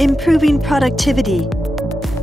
Improving productivity.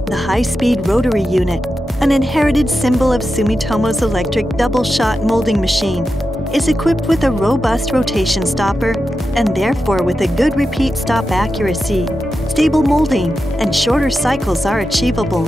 The high-speed rotary unit, an inherited symbol of Sumitomo's electric double-shot molding machine, is equipped with a robust rotation stopper and therefore with a good repeat stop accuracy. Stable molding and shorter cycles are achievable.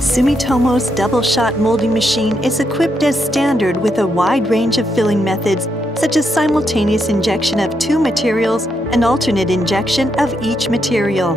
Sumitomo's double-shot molding machine is equipped as standard with a wide range of filling methods such as simultaneous injection of two materials and alternate injection of each material.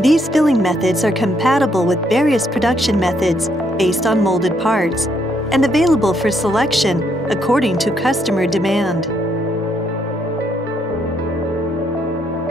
These filling methods are compatible with various production methods based on molded parts and available for selection according to customer demand.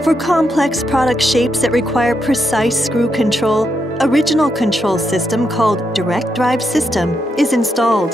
For complex product shapes that require precise screw control, original control system called Direct Drive System is installed.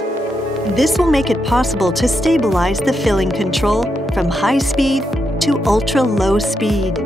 This will make it possible to stabilize the filling control from high speed to ultra low speed.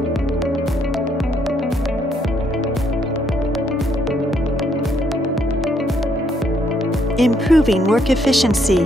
Improving work efficiency.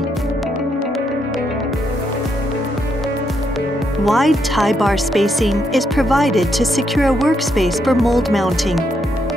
Wide tie bar spacing is provided to secure a workspace for mold mounting.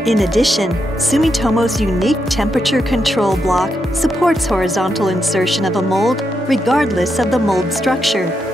In addition, Sumitomo's unique temperature control block supports horizontal insertion of a mold regardless of the mold structure.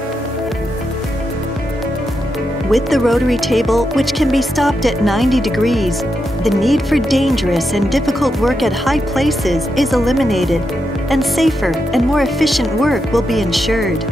With the rotary table, which can be stopped at 90 degrees, the need for dangerous and difficult work at high places is eliminated, and safer and more efficient work will be ensured.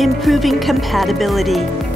Improving compatibility.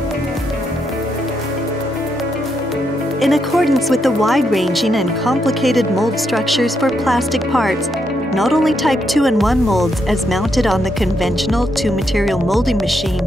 In accordance with the wide-ranging and complicated mold structures for plastic parts, not only Type 2 and 1 molds as mounted on the conventional two-material molding machine,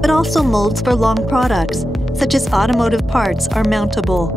but also molds for long products, such as automotive parts, are mountable.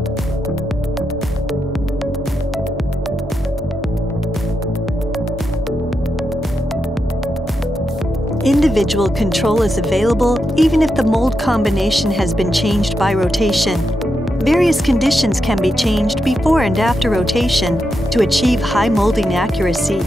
Individual control is available even if the mold combination has been changed by rotation. Various conditions can be changed before and after rotation to achieve high molding accuracy.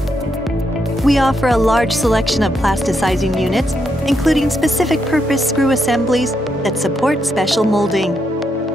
We offer a large selection of plasticizing units, including specific purpose screw assemblies that support special molding.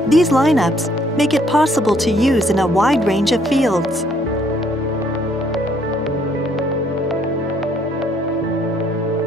These lineups make it possible to use in a wide range of fields.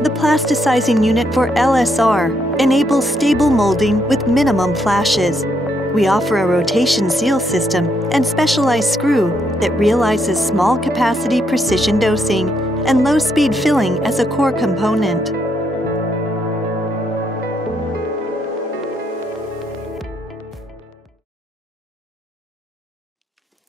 The plasticizing unit for LSR enables stable molding with minimum flashes. We offer a rotation seal system and specialized screw that realizes small capacity precision dosing and low speed filling as a core component.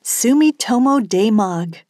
Sumitomo Demag